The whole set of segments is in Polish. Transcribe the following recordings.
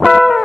you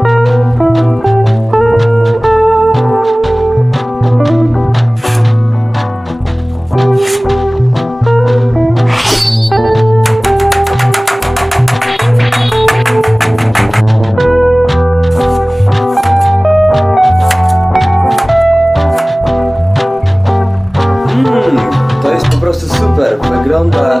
po prostu super, wygląda